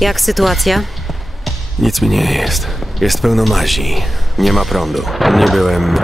Jak sytuacja? Nic mi nie jest. Jest pełno mazi. Nie ma prądu. Nie byłem.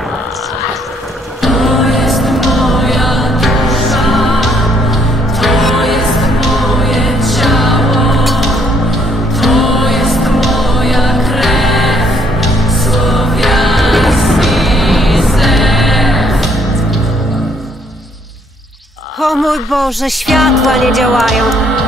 O mój Boże, światła nie działają.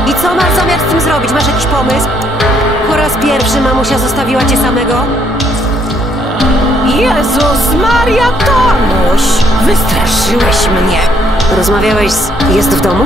I co masz zamiar z tym zrobić? Masz jakiś pomysł? Po raz pierwszy mamusia zostawiła cię samego? Jezus Maria Tomuś! Wystraszyłeś mnie! Rozmawiałeś z... Jest w domu?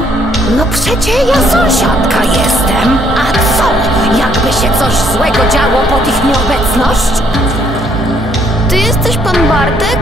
No przecie ja sąsiadka jestem! A co? Jakby się coś złego działo pod ich nieobecność? Ty jesteś pan Bartek?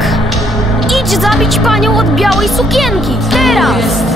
Idź zabić panią od białej sukienki! Teraz!